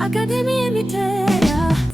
Akademię Emitera.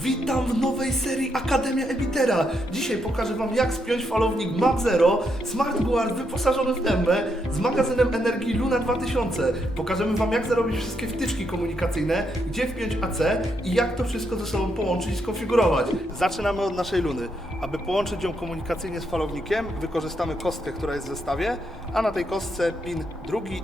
Witam w nowej serii Akademia Emitera. Dzisiaj pokażę Wam jak spiąć falownik Map Zero Smart Guard wyposażony w dębę z magazynem energii Luna 2000. Pokażemy Wam jak zarobić wszystkie wtyczki komunikacyjne, gdzie wpiąć AC i jak to wszystko ze sobą połączyć i skonfigurować. Zaczynamy od naszej Luny. Aby połączyć ją komunikacyjnie z falownikiem wykorzystamy kostkę, która jest w zestawie, a na tej kostce pin drugi,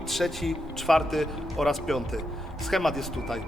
trzeci, czwarty oraz piąty. Schemat jest tutaj.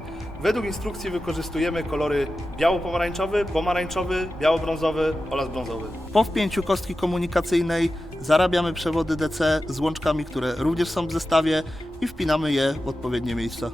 Według instrukcji wykorzystujemy kolory biało-pomarańczowy, pomarańczowy, biało-brązowy oraz brązowy. Po wpięciu kostki komunikacyjnej zarabiamy przewody DC z łączkami, które również są w zestawie i wpinamy je w odpowiednie miejsca.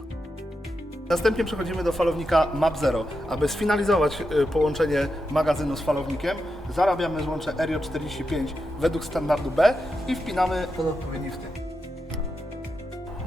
Następnie przechodzimy do falownika Map Zero. Aby sfinalizować y, połączenie magazynu z falownikiem, zarabiamy złącze Erio 45 według standardu B i wpinamy pod odpowiedni wtyk.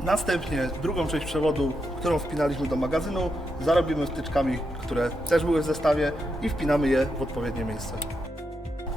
Następnie drugą część przewodu, którą wpinaliśmy do magazynu, zarobimy wtyczkami, które też były w zestawie i wpinamy je w odpowiednie miejsce.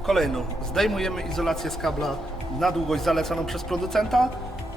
Kolejno zdejmujemy izolację z kabla na długość zalecaną przez producenta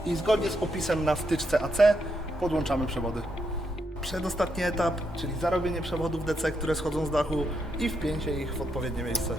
i zgodnie z opisem na wtyczce AC podłączamy przewody. Przedostatni etap, czyli zarobienie przewodów DC, które schodzą z dachu i wpięcie ich w odpowiednie miejsce.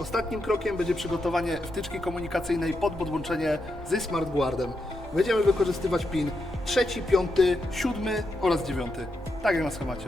Ostatnim krokiem będzie przygotowanie wtyczki komunikacyjnej pod podłączenie ze Smart Guardem. Będziemy wykorzystywać pin trzeci, piąty, siódmy oraz dziewiąty. Tak jak na schemacie.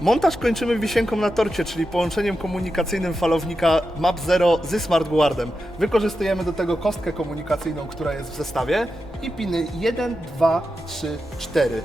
Montaż kończymy wisienką na torcie, czyli połączeniem komunikacyjnym falownika Map Zero ze Smart Guardem. Wykorzystujemy do tego kostkę komunikacyjną, która jest w zestawie i piny 1, 2, 3, 4.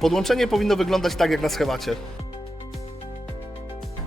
Podłączenie powinno wyglądać tak jak na schemacie.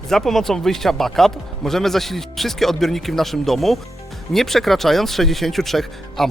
Za pomocą wyjścia backup możemy zasilić wszystkie odbiorniki w naszym domu, nie przekraczając 63 A.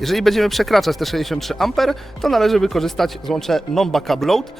Jeżeli będziemy przekraczać te 63 A, to należy wykorzystać złącze non-backup load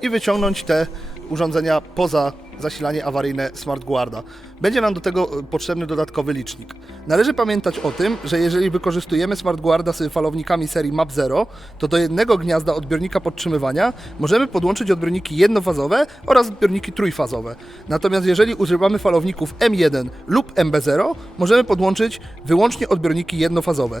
i wyciągnąć te urządzenia poza zasilanie awaryjne Smart Guarda. Będzie nam do tego e, potrzebny dodatkowy licznik. Należy pamiętać o tym, że jeżeli wykorzystujemy Smart Guarda z falownikami serii Map Zero, to do jednego gniazda odbiornika podtrzymywania możemy podłączyć odbiorniki jednofazowe oraz odbiorniki trójfazowe. Natomiast jeżeli używamy falowników M1 lub MB0, możemy podłączyć wyłącznie odbiorniki jednofazowe.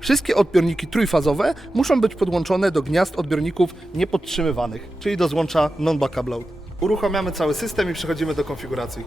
Wszystkie odbiorniki trójfazowe muszą być podłączone do gniazd odbiorników niepodtrzymywanych, czyli do złącza non-backup load. Uruchamiamy cały system i przechodzimy do konfiguracji.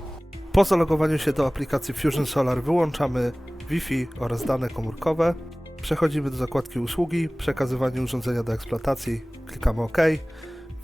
Po zalogowaniu się do aplikacji Fusion Solar wyłączamy Wi-Fi oraz dane komórkowe. Przechodzimy do zakładki usługi, przekazywanie urządzenia do eksploatacji, klikamy OK.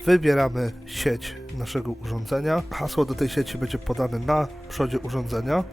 Wybieramy sieć naszego urządzenia. Hasło do tej sieci będzie podane na przodzie urządzenia.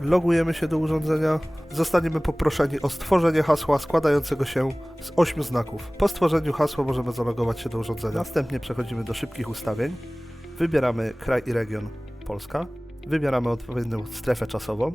Logujemy się do urządzenia. Zostaniemy poproszeni o stworzenie hasła składającego się z 8 znaków. Po stworzeniu hasła możemy zalogować się do urządzenia. Następnie przechodzimy do szybkich ustawień. Wybieramy kraj i region Polska. Wybieramy odpowiednią strefę czasową.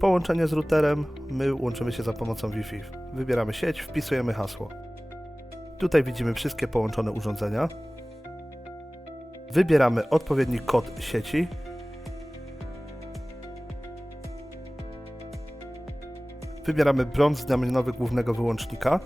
Połączenie z routerem. My łączymy się za pomocą Wi-Fi. Wybieramy sieć, wpisujemy hasło. Tutaj widzimy wszystkie połączone urządzenia. Wybieramy odpowiedni kod sieci. Wybieramy prąd znamionowy głównego wyłącznika.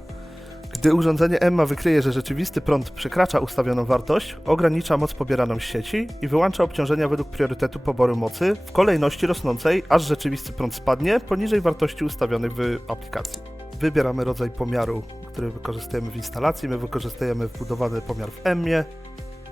Gdy urządzenie EMMA wykryje, że rzeczywisty prąd przekracza ustawioną wartość, ogranicza moc pobieraną z sieci i wyłącza obciążenia według priorytetu poboru mocy w kolejności rosnącej, aż rzeczywisty prąd spadnie poniżej wartości ustawionych w aplikacji. Wybieramy rodzaj pomiaru, który wykorzystujemy w instalacji. My wykorzystujemy wbudowany pomiar w EMMie.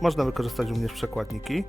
Można wykorzystać również przekładniki.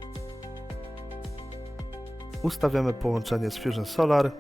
Ustawiamy połączenie z Fusion Solar.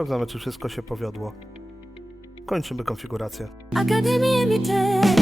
Sprawdzamy, czy wszystko się powiodło. Kończymy konfigurację. Emitera.